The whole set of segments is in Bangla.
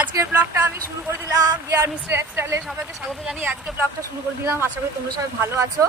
আজকের ব্লগটা আমি শুরু করে দিলাম। বিয়ার মিস্টার স্টাইলে সবাইকে স্বাগত জানিয়ে আজকের ব্লগটা শুরু করে দিলাম। আশা করি তোমরা সবাই ভালো আছো।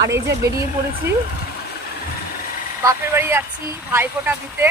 আর এই যে বেরিয়ে পড়েছি, বাপের বাড়ি যাচ্ছি ভাইফোঁটা দিতে।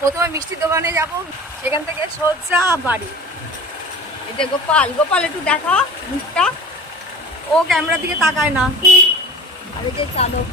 প্রথমে মিষ্টির দোকানে যাব, সেখান থেকে সোজা বাড়ি। এই যে গোপাল গোপাল, একটু দেখা মুখটা। ও ক্যামেরার দিকে তাকায় না। আর এই যে চালক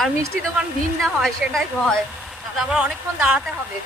আর মিষ্টি দোকান ভিড় না হয়, সেটাই ভয়। তাহলে আবার অনেকক্ষণ দাঁড়াতে হবে।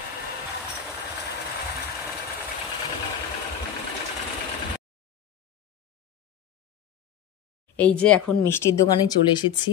এই যে এখন মিষ্টির দোকানে চলে এসেছি,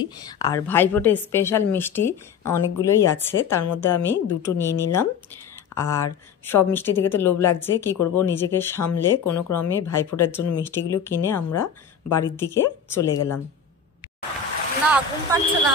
আর ভাইফোঁটে স্পেশাল মিষ্টি অনেকগুলোই আছে, তার মধ্যে আমি দুটো নিয়ে নিলাম। আর সব মিষ্টি থেকে তো লোভ লাগছে, কি করব? নিজেকে সামলে কোনো ক্রমে ভাইফোঁটার জন্য মিষ্টিগুলো কিনে আমরা বাড়ির দিকে চলে গেলাম। না ঘুম পাচ্ছে না।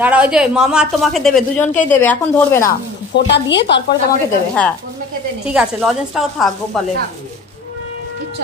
দাঁড়া ওই যে মামা তোমাকে দেবে দুজনকেই দেবে এখন ধরবে না। ফোটা দিয়ে তারপরে তোমাকে দেবে হ্যাঁ। ঠিক আছে লজেন্সটাও থাক গোপালে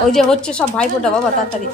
ওই যে হচ্ছে সব ভাইফোঁটা বাবা তাড়াতাড়ি।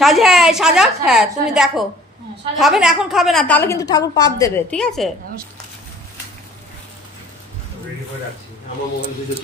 সাজা সাজা হ্যাঁ তুমি দেখো। হ্যাঁ। খাবে না এখন খাবে না তাহলে কিন্তু ঠাকুর পাপ দেবে ঠিক আছে? আমার মোবাইল ভিডিও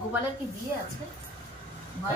গোপালের কি বিয়ে আছে?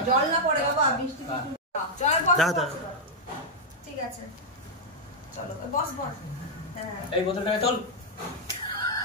জল না পড়ে বাবা বৃষ্টি জল বস বস। ঠিক আছে। চলো বস বস। হ্যাঁ। এই বোতলটা চল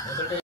বাবা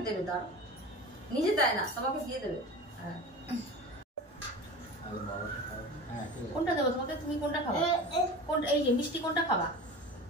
তাহলে দেবে দাঁড়ো নিজে দেয় না তোমাকে দিয়ে দেবে। হ্যাঁ। কোনটা দেবো তোমাকে? তুমি কোনটা খাবা? কোনটা এই যে মিষ্টি কোনটা খাবা?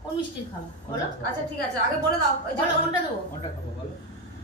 কোন মিষ্টি খাবা? বলো। আচ্ছা ঠিক আছে আগে বলে দাও বলো কোনটা দেবো? কোনটা খাব বলো?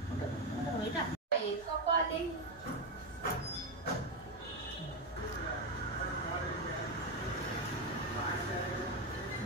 কোনটা এটা? এই কপালে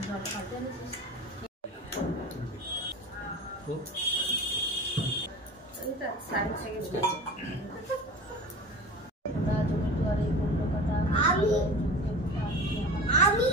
জলটা খাতে এনেছিস কাটা আমি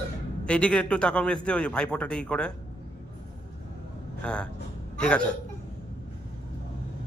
এইদিকে একটু তাকাও মেসতে ওই ভাইফোঁটাটা ই করে। হ্যাঁ ঠিক আছে।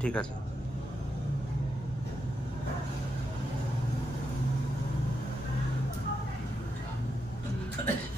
ঠিক আছে। ঠান্ডা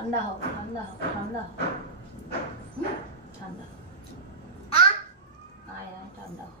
বৎস ঠান্ডা হোক ঠান্ডা হোক ঠান্ডা হোক হুম? ঠান্ডা হোক আয় আয় ঠান্ডা হোক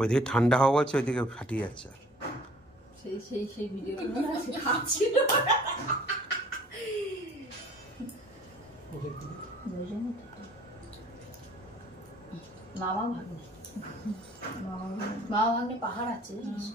ওইদিকে ঠান্ডা হওয়া বলছে ওইদিকে ফাটিয়ে যাচ্ছে আর। সেই সেই সেই ভিডিওটা মনে আছে খাচ্ছিল বুঝলি তো? মামা ভাগ্নে মামা ভাগ্নে পাহাড় আছে জানিস?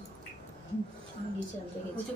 আমি গেছিলাম দেখেছি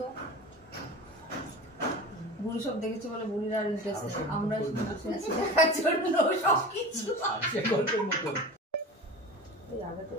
বুড়ি সব দেখেছি বলে বুড়িরা ইন্টারেস্ট আমরা দেখার জন্য সব কিছু গল্পের মতো এই আগে তো।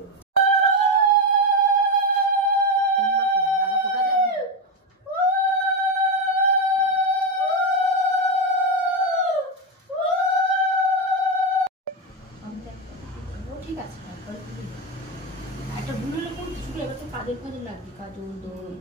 একটা ভুল হলে কোন কিছু? এবার তো কাজের কাজে লাগবে কাজল দই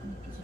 অনেক কিছু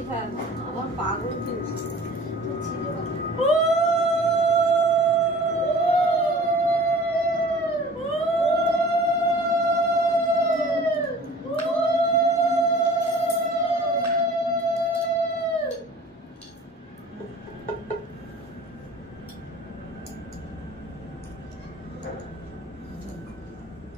হ্যাঁ, আমার পাগল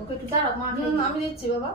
ওকে একটু দাঁড়াও আমি দিচ্ছি বাবা।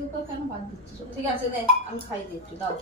তুই ওকে কেন বাদ দিচ্ছিস? ঠিক আছে নে আমি খাই দিচ্ছি দাও।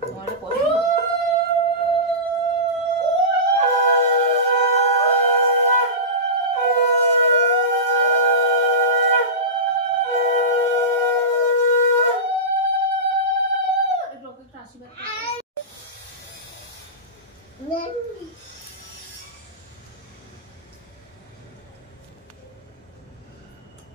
তোমার পছন্দ।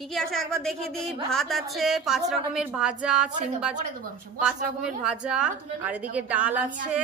কি কি আছে? একবার দেখিয়ে দিই। ভাত আছে পাঁচ রকমের ভাজা সিং ভাজা পরে দেবো। আমি সব। বসো, পাঁচ রকমের ভাজা আর এদিকে ডাল আছে।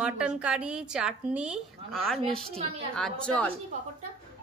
মটন কারি চাটনি আর মিষ্টি আর জল?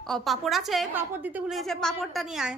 ও পাপড় আছে? পাপড় দিতে ভুলে গেছে। পাপড়টা নিয়ে আয়।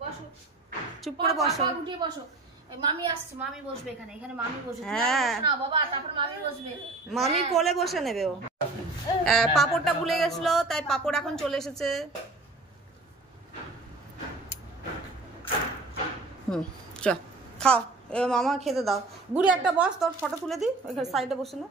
বসো। চুপ করে বসো। বসো। মামি আসছে মামি বসবে এখানে। এখানে মামি বসবে। হ্যাঁ। না বাবা তারপর মামি বসবে। মামি কোলে বসে নেবে ও। আহ, পাপড়টা ভুলে গেছিল তাই পাপড় এখন চলে এসেছে। হুম চ খাও এবার মামা খেতে দাও। বুড়ি একটা বস তোর ফটো তুলে দিই ওইখানে সাইডে বসে না।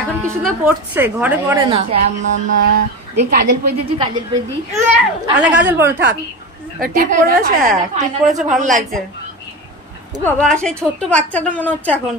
এখন কি সুন্দর পড়ছে ঘরে পড়ে না। কাজল পরে কাজল দিই থাক। টিপ পড়েছে টিপ পড়েছে ভালো লাগছে। বাবা সেই ছোট্ট বাচ্চাটা মনে হচ্ছে এখন।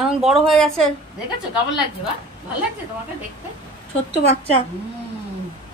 এখন বড় হয়ে গেছে। দেখেছ? কেমন লাগছে বা? ভালো লাগছে তোমাকে দেখতে? ছোট্ট বাচ্চা।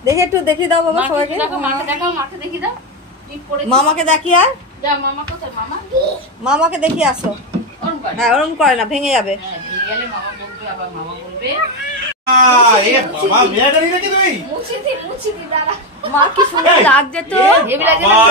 দেখে একটু দেখিয়ে দাও বাবা সবাইকে। দেখো মাকে দেখাও মাকে দেখি দাও। মামাকে দেখি আর? মামাকে দেখিয়ে আসো। হ্যাঁ ওরম করে না ভেঙে যাবে। হ্যাঁ মামা বলবে আবার মামা বলবে। মা কি সুন্দর লাগছে তো।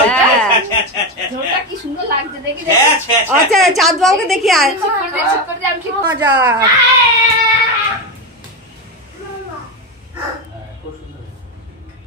হ্যাঁ। কি লাগছে দেখি দেখি। আচ্ছা চাঁদ বাবুকে দেখিয়ে আয়। মজা।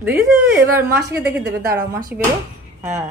দেখেছি এবার মাসিকে দেখে দেবে। দাঁড়াও মাসি বেরো। হ্যাঁ।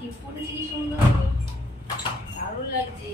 কি সুন্দর। দারুণ লাগছে।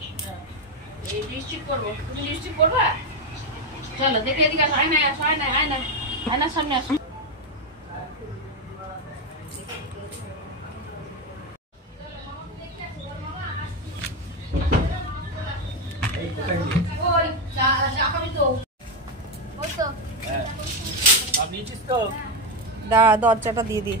দরজাটা দিয়ে দিই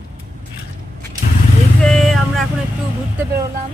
আমরা এখন একটু ঘুরতে বেরোলাম।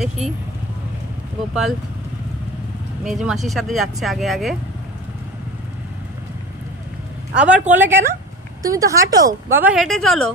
দেখি। গোপাল মেজো মাসির সাথে যাচ্ছে আগে আগে। আবার কোলে কেন? তুমি তো হাঁটো। বাবা হেঁটে চলো।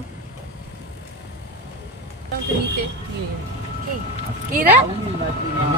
কি রে?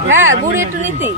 হ্যাঁ বুড়ি একটু নিতি।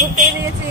ঘুরতে দিয়েছি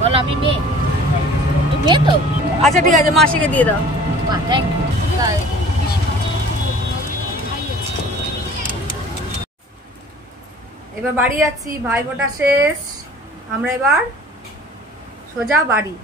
বলো আমি মেয়ে। মেয়ে তো? আচ্ছা ঠিক আছে মাসিকে দিয়ে দাও। এবার বাড়ি যাচ্ছি ভাই ফোটা শেষ। আমরা এবার সোজা বাড়ি।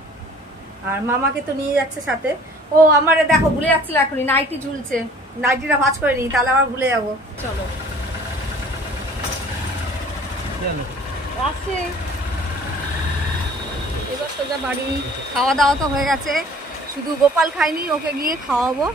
আর মামাকে তো নিয়ে যাচ্ছে সাথে। ও আমার দেখো ভুলে যাচ্ছিল এখনই নাইটি ঝুলছে। নাইটিটা ভাজ করে নি তাহলে আবার ভুলে যাব। চলো। আসছে এবার সোজা বাড়ি। খাওয়া দাওয়া তো হয়ে গেছে। শুধু গোপাল খাইনি, ওকে গিয়ে খাওয়াবো।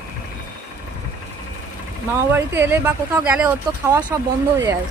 মামা বাড়িতে এলে বা কোথাও গেলে ওর তো খাওয়া সব বন্ধ হয়ে যায়।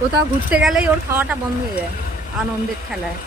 কোথাও ঘুরতে গেলেই ওর খাওয়াটা বন্ধ হয়ে যায় আনন্দের খেলায়।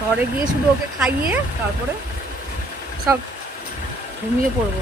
ঘরে গিয়ে শুধু ওকে খাইয়ে তারপরে সব ঘুমিয়ে পড়ব।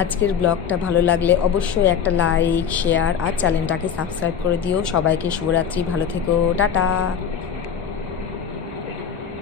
আজকের ব্লগটা ভালো লাগলে অবশ্যই একটা লাইক, শেয়ার আর চ্যানেলটাকে সাবস্ক্রাইব করে দিও। সবাইকে শুভরাত্রি, ভালো থেকো, টাটা।